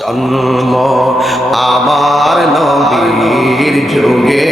জন্ম আমার নবীর যুগে।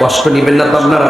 কষ্ট নিবেন না তো আপনারা?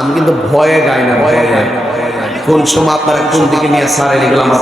আমি কিন্তু ভয়ে গাই না, ভয়ে গাই। কোন সময় আপনারা কোন দিকে নিয়ে সারেন এগুলো আমার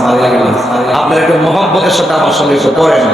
আপনারা একটু মহব্বতের সাথে আমার সঙ্গে করেন।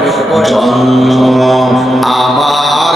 আমার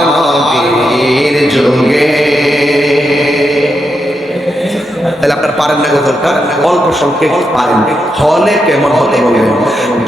পারেন না গজলটা অল্প সংখ্যক পারেন। হলে কেমন হতে বলবেন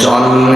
জন্ম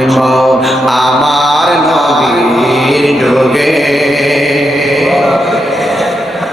আমার নবীর যুগে।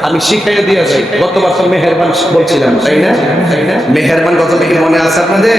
আমি শিখাই দিয়েছি গতবার তো মেহেরবান বলছিলাম, তাই না? মেহেরবান গতটা কি মনে আছে আপনাদের?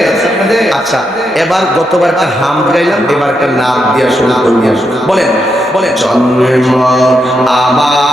আচ্ছা এবার গতবার একটা হাম গাইলাম, এবার একটা নাম দিয়ে আসুন বলেন বলেন। জন্ম আমার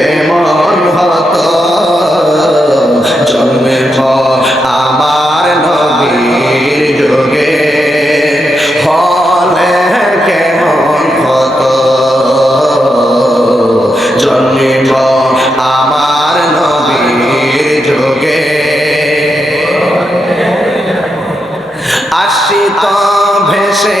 ভেসে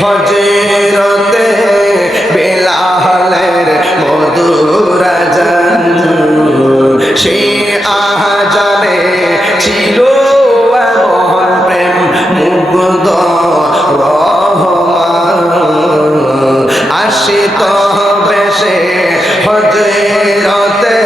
হজরতে বেলালের মধুরা জান সে আজানে ছিল এমন প্রেম মুগ্ধ আসিত বেশে হজরতে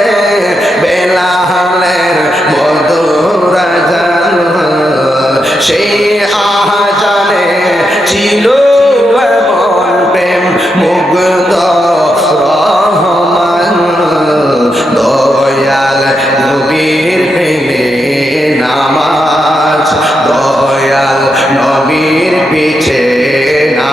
বেলালের মধুরা জান সেই মুগ্ধ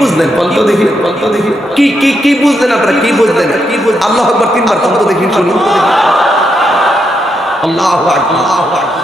বুঝলেন কন্ত দেখি কন্ত দেখি কি কি কি বুঝলেন আপনারা কি বুঝলেন কি বুঝলেন আল্লাহ আকবার তিনবার কন্ত দেখি শুনুন আল্লাহ আকবার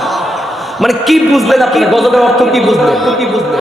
মানে কি বুঝলেন আপনি? গজবের অর্থ কি বুঝলেন? কি বুঝলেন?